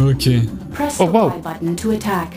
Ok. Press Oh, the wow. Y button to attack.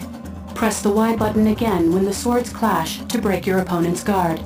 Press the Y button again when the swords clash to break your opponent's guard.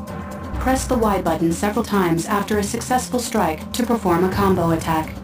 Press the Y button several times after a successful strike to perform a combo attack.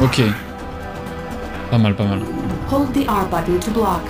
Ok. Pas mal, pas mal. Hold the R button to block,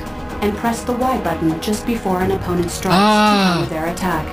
and press the Y button just before an opponent strikes Ah. to counter their attack.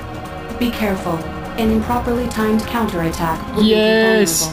Be careful. An improperly timed counterattack Yes.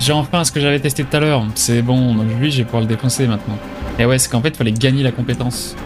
J'ai enfin ce que j'avais testé tout à l'heure. C'est bon, donc lui, je vais pouvoir le défoncer maintenant. Et ouais, c'est qu'en fait, il fallait gagner la compétence.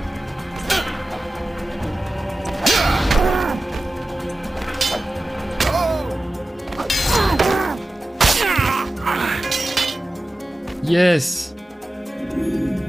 Yes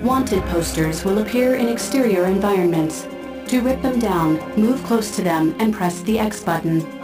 Wanted posters will appear in exterior environments. To rip them down, move close to them and press the X button.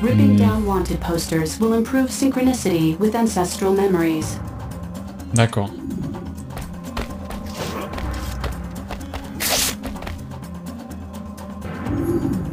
Ripping down wanted posters will improve synchronicity with ancestral memories. D'accord.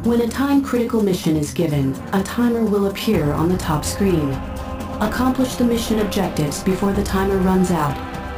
When a time critical mission is given, a timer will appear on the top screen. Accomplish the mission objectives before the timer runs out,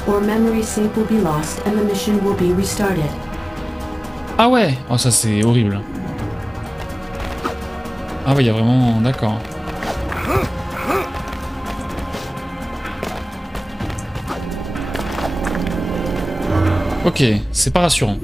or memory sync will be lost and the mission will be restarted. Ah ouais Oh, ça, c'est horrible. Ah ouais, il y a vraiment... D'accord. Ok, c'est pas rassurant.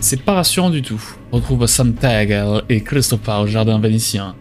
C'est pas rassurant du tout. On retrouve Sam Tagel et Christopher au jardin vénitien.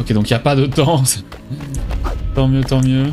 Ok, donc il n'y a pas de temps. tant mieux, tant mieux.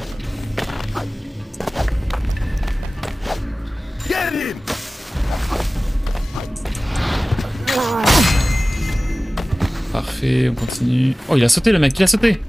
On continue. Oh, il a sauté le mec, il a sauté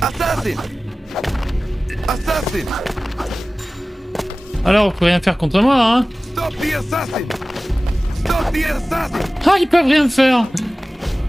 Assassin! Assassin! Alors, on peut rien faire contre moi, hein Stop the assassin! Stop the assassin! Ah, ils peuvent rien faire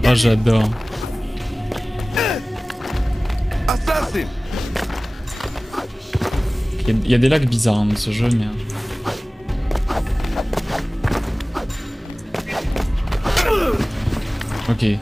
Oh, j'adore. Assassin! Il y, a- il y a des lags bizarres hein, dans ce jeu, mais... Ok.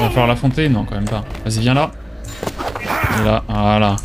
Il va falloir l'affronter Non, quand même pas. Vas-y, viens là. Et là, voilà.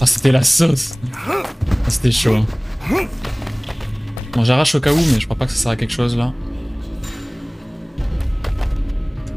Ah, c'était la sauce Ah, C'était chaud. Bon, j'arrache au cas où, mais je crois pas que ça sert à quelque chose, là.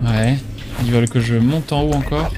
Ouais. Ils veulent que je monte en haut encore.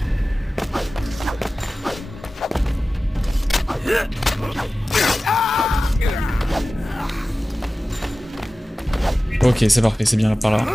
Ok, c'est parfait, c'est bien par là.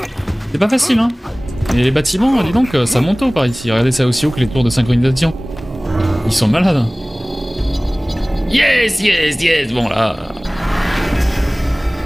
C'est pas facile, hein Et les bâtiments, dis donc, ça monte haut par ici. Regardez ça aussi haut que les tours de synchronisation. Ils sont malades. Yes, yes, yes Bon, là...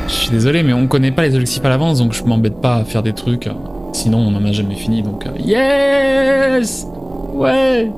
Je suis désolé, mais on connaît pas les objectifs à l'avance, donc je m'embête pas à faire des trucs. Sinon, on en a jamais fini, donc... euh, Yes Ouais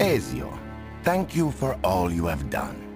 Ezio, thank you for all you have done.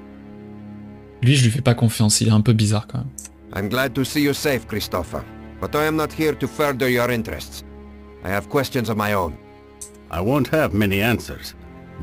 Lui, je lui fais pas confiance, il est un peu bizarre quand même. I'm glad to see you safe, Christopher. But I am not here to further your interests. I have questions of my own. I won't have many answers.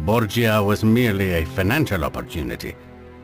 Borgia was merely a financial opportunity.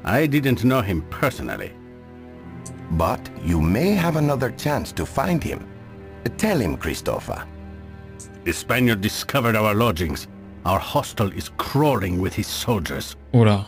I didn't know him personally. But you may have another chance to find him. Tell him, Christopher. The Spaniard discovered our lodgings. Our hostel is crawling with his soldiers. Oh là.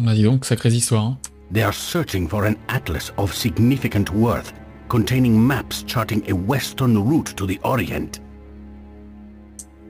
Bah dis donc, sacrée histoire. Hein. They are searching for an atlas of significant worth, containing maps charting a western route to the Orient.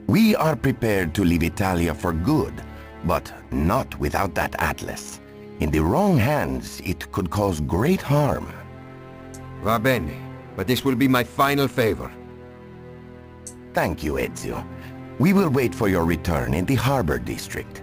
We are prepared to leave Italia for good, but not without that atlas. In the wrong hands, it could cause great harm. Va bene, but this will be my final favor. Thank you, Ezio. We will wait for your return in the harbor district.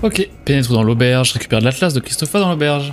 Ok, pénètre dans l'auberge, récupère de l'atlas de Christopher dans l'auberge.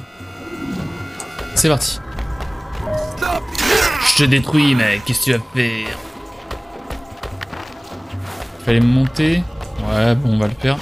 C'est parti. Je te détruis, mec, qu'est-ce que tu vas faire? Fallait monter. Ouais, bon, on va le faire.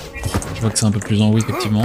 Je vois que c'est un peu plus en haut, effectivement.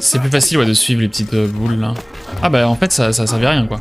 C'est plus facile, ouais, de suivre les petites euh, boules, là. Ah bah, en fait, ça, ça servait à rien, quoi.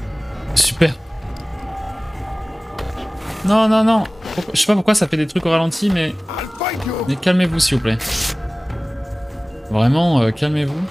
Super. Non, non, non Je sais pas pourquoi ça fait des trucs au ralenti, mais, mais calmez-vous s'il vous plaît. Vraiment, euh, calmez-vous.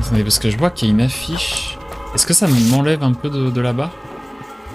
Attendez, parce que je vois qu'il y a une affiche. Est-ce que ça m'enlève un peu de, de barre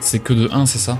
C'est que de 1, c'est ça?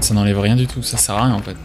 Ça n'enlève rien du tout, ça sert à rien en fait.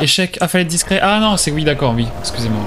Échec, ah fallait être discret. Ah non, c'est oui, d'accord, oui, excusez-moi.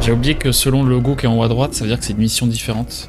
J'ai oublié que selon le logo qui est en haut à droite, ça veut dire que c'est une mission différente.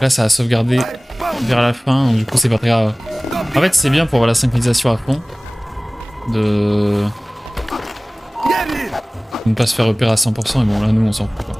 Là, ça a sauvegardé vers la fin, donc du coup, c'est pas très grave. En fait, c'est bien pour avoir la synchronisation à fond. De... Ne pas se faire repérer à 100%, et bon, là, nous, on s'en fout, quoi.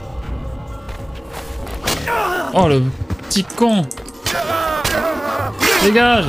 Oh, le petit con Dégage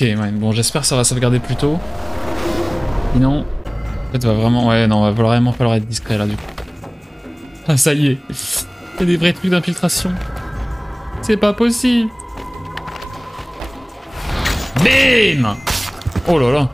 Ok, bon, j'espère que ça va sauvegarder plus tôt. Sinon, en fait, va vraiment... Ouais, non, va vraiment falloir être discret, là, du coup. Ah, ça y est. Il y a des vrais trucs d'infiltration. C'est pas possible. Bim Oh là là.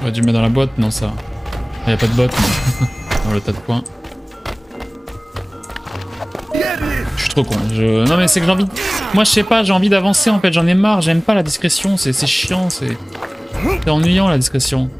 J'aurais dû mettre dans la boîte, non ça. Il y a pas de mais- dans le tas de in. Je suis trop con. Non mais c'est que j'ai envie... Moi je sais pas, j'ai envie d'avancer en fait, j'en ai marre, j'aime pas la discrétion, c'est chiant, c'est... C'est ennuyant la discrétion.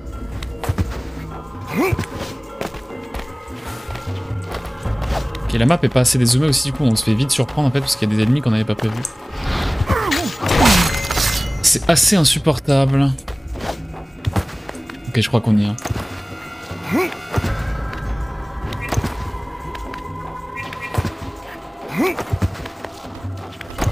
Ok, la map est pas assez dézoomée aussi, du coup on se fait vite surprendre en fait parce qu'il y a des ennemis qu'on n'avait pas prévus. C'est assez insupportable. Ok, je crois qu'on y est.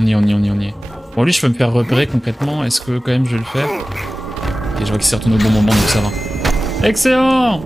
On y est, on y est, on y est, on y est. Bon, lui, je peux me faire repérer concrètement. Est-ce que quand même je vais le faire Ok, je vois qu'il s'est retourné au bon moment, donc ça va. Excellent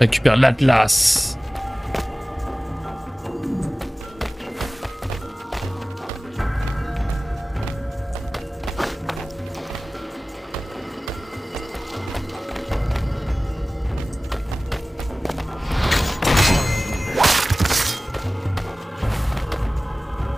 Récupère l'Atlas.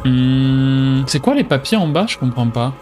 Hmm, c'est quoi les papiers en bas? Je comprends pas.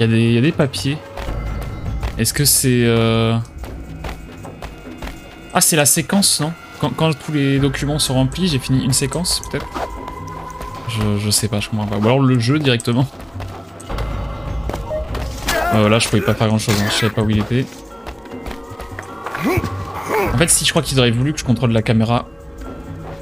Il y, y a des papiers. Est-ce que c'est... euh, Ah, c'est la séquence, non? Quand, quand tous les documents sont remplis, j'ai fini une séquence, peut-être? Je, je sais pas, je comprends pas. Ou alors le jeu, directement. Euh, là, je pouvais pas faire grand-chose, hein, je savais pas où il était. En fait, si, je crois qu'ils auraient voulu que je contrôle la caméra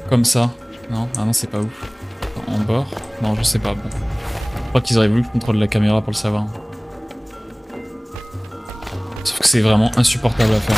comme ça. Non? Ah non, c'est pas ouf. En bord Non, je sais pas, bon. Je crois qu'ils auraient voulu que je contrôle la caméra pour le savoir. Sauf que c'est vraiment insupportable à faire.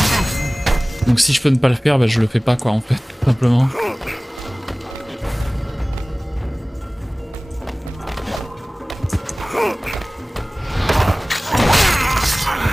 Donc si je peux ne pas le faire, bah je le fais pas quoi en fait, simplement.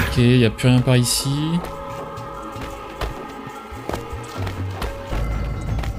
Ok, y a plus rien par ici.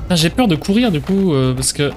Ah, J'ai peur de courir du coup, euh, parce que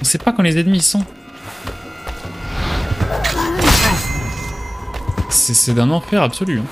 on sait pas quand les ennemis sont. C'est d'un enfer absolu. hein.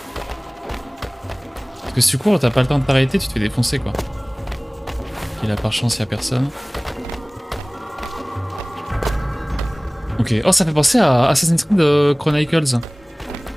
Parce que si tu cours, t'as pas le temps de t'arrêter, tu te fais défoncer quoi. Ok, là par chance, y a personne. Ok, oh ça fait penser à Assassin's Creed euh, Chronicles.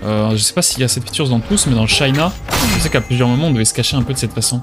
Euh, je sais pas s'il y a cette feature dans tous, mais dans le China, je sais qu'à plusieurs moments on devait se cacher un peu de cette façon.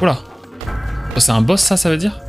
Oula C'est un boss ça, ça veut dire?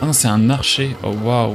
Ah non, c'est un archer. Oh waouh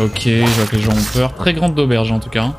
Ok, je vois que les gens ont peur. Très grande d'auberge en tout cas.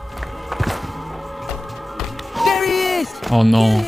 Oh non. Ouais,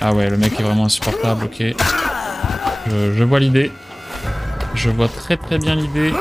Ah ouais, le mec est vraiment insupportable, ok. Je, je vois l'idée. Je vois très très bien l'idée.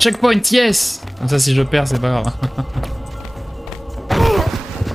Checkpoint, yes Comme ça, si je perds, c'est pas grave.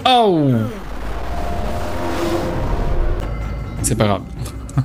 oh C'est pas grave.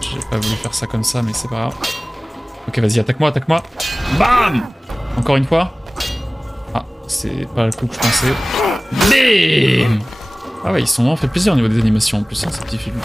J'ai pas voulu faire ça comme ça, mais c'est pas grave. Ok, vas-y, attaque-moi, attaque-moi. BAM Encore une fois. Ah, c'est pas le coup que je pensais. BAM Ah ouais, ils sont vraiment fait plaisir au niveau des animations en plus, hein, ces petits films.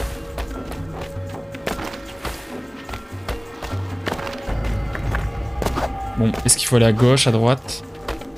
Bon, est-ce qu'il faut aller à gauche, à droite?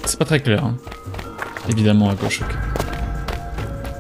C'est pas très clair. hein. Évidemment à gauche, ok.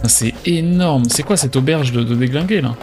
Ah, C'est énorme. C'est quoi cette auberge de, déglinguer là?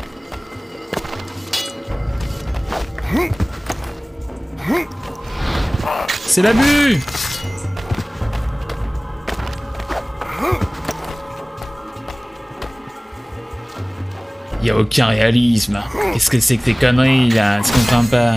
C'est l'abus Y a aucun réalisme. Qu'est-ce que c'est que tes conneries là? Je comprends pas.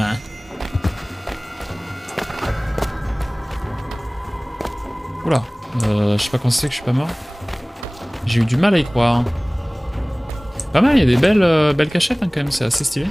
Oula, euh, je sais pas quand c'est que je suis pas mort. J'ai eu du mal à y croire. Pas mal, il y a des belles, euh, cachettes hein, quand même, c'est assez stylé.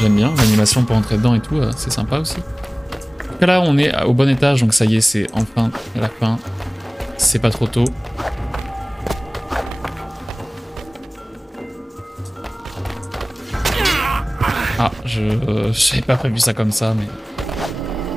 J'aime bien, l'animation pour entrer dedans et tout, euh, c'est sympa aussi. En tout là, on est au bon étage, donc ça y est, c'est enfin la fin. C'est pas trop tôt. Ah, je j'avais pas prévu ça comme ça, mais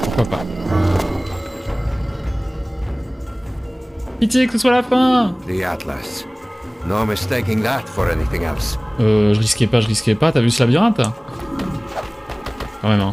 pourquoi pas. Pitié que ce soit la fin The Atlas. No mistaking that for anything else. Euh, je risquais pas, je risquais pas, t'as vu ce labyrinthe Quand même, hein.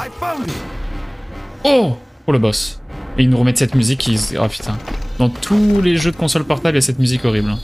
Oh Oh le boss. Et ils nous remettent cette musique qui... Oh putain. Dans tous les jeux de console portable, il y a cette musique horrible.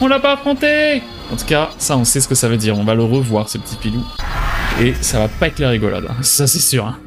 On l'a pas affronté En tout cas, ça on sait ce que ça veut dire. On va le revoir, ce petit pilou. Et ça va pas être la rigolade. hein. Ça c'est sûr. hein.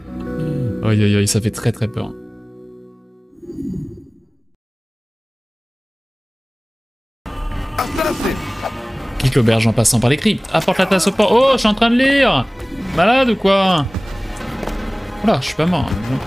Aïe aïe aïe, ça fait très très peur. Quitte l'auberge en passant par les cryptes. Apporte la tasse au port. Oh, je suis en train de lire Malade ou quoi Oula, je suis pas mort. hein!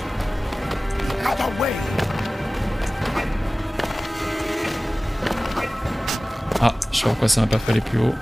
Ah, je sais pas pourquoi ça m'a pas aller plus haut.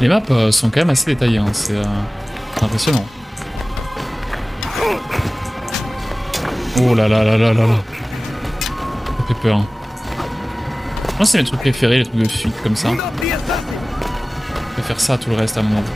Les maps euh, sont quand même assez détaillées, hein, c'est euh, impressionnant. Oh là là là là là là. Ça fait peur. hein. Moi c'est mes trucs préférés, les trucs de fuite comme ça. Je préfère ça à tout le reste à mon avis.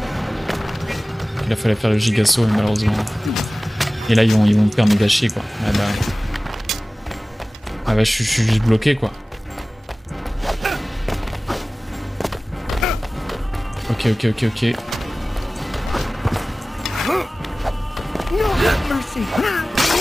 Il a fallu faire le gigasso mais malheureusement. Et là ils vont, ils vont me faire méga chier quoi. Ah bah. Ah bah je suis juste bloqué quoi. Ok ok ok ok.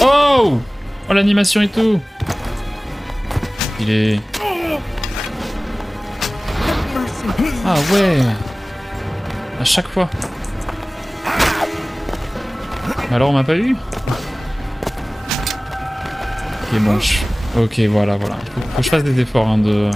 Oh Oh l'animation et tout Il est... Ah ouais À chaque fois Alors on m'a pas eu Ok bon. Ok voilà voilà. Faut, faut que je fasse des efforts hein, de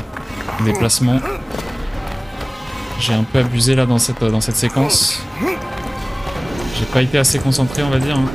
déplacement. J'ai un peu abusé là dans cette, dans cette séquence. J'ai pas été assez concentré on va dire. hein.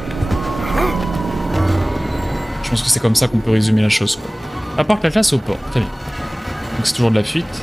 Je pense que c'est comme ça qu'on peut résumer la chose. Apporte la classe au port, très bien. Donc c'est toujours de la fuite.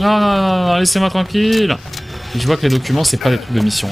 Non, laissez-moi tranquille. Je vois que les documents, c'est pas des trucs de mission.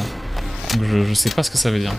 Donc je, je sais pas ce que ça veut dire.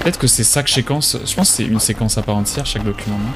Peut-être que c'est chaque séquence. Je pense que c'est une séquence à part entière, chaque document. non?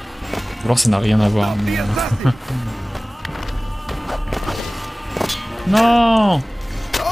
Ou alors ça n'a rien à voir. euh! Non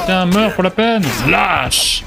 Tiens, meurs pour la peine Lâche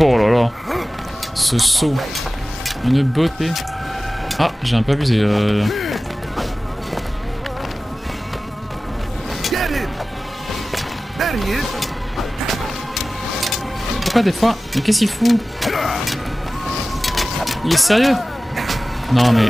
Oh là là. Ce saut. Une beauté. Ah, j'ai un peu abusé. Euh... Pourquoi des fois Mais qu'est-ce qu'il fout? Il est sérieux? Non mais...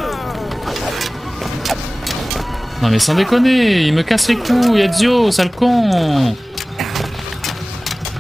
Non mais sans déconner, il me casse les couilles, Ezio, sale con.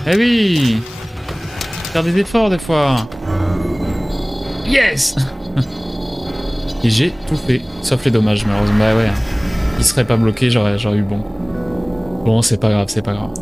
Eh oui Faire des efforts des fois Yes Et j'ai tout fait, sauf les dommages malheureusement. Bah ouais, il serait pas bloqué, j'aurais j'aurais eu bon. Bon, c'est pas grave, c'est pas grave.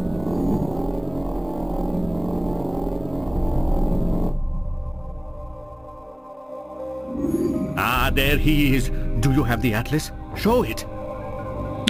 Ah, there he is. Do you have the atlas? Show it.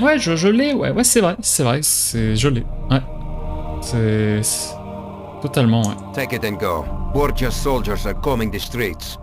Ouais, je, je l'ai, ouais, ouais, c'est vrai, c'est vrai, c'est, je l'ai, ouais. C'est- Totalement, ouais. Take it and go. Borgia's soldiers are combing the streets.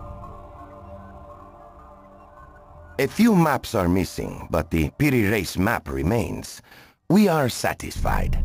A few maps are missing, but the Piri race map remains. We are satisfied.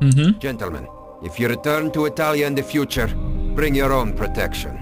Mhm. Gentlemen, if you return to Italia in the future, bring your own protection.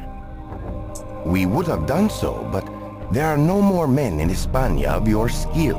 We would have done so, but there are no more men in Hispania of your skill.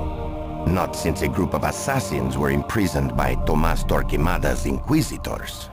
Not since a group of assassins were imprisoned by Tomas Torquemada's inquisitors.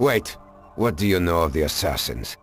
Wait, what do you know of the assassins?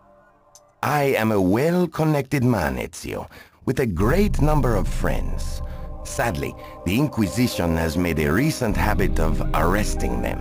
I am a well-connected man, Ezio, with a great number of friends. Sadly, the Inquisition has made a recent habit of arresting them.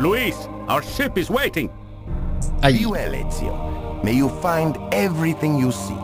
Luis, our ship is waiting. Be Aïe. well, Ezio. May you find everything you seek.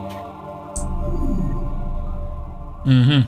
Mm-hmm.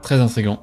Très intriguant.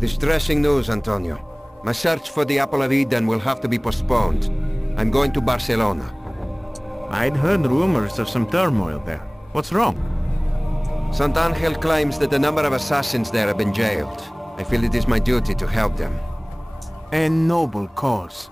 Distressing news, Antonio. My search for the Apple of Eden will have to be postponed. I'm going to Barcelona. I'd heard rumors of some turmoil there. What's wrong? Sant'Angel claims that a number of assassins there have been jailed. I feel it is my duty to help them. A noble cause.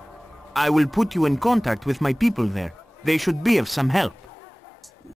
I will put you in contact with my people there. They should be of some help.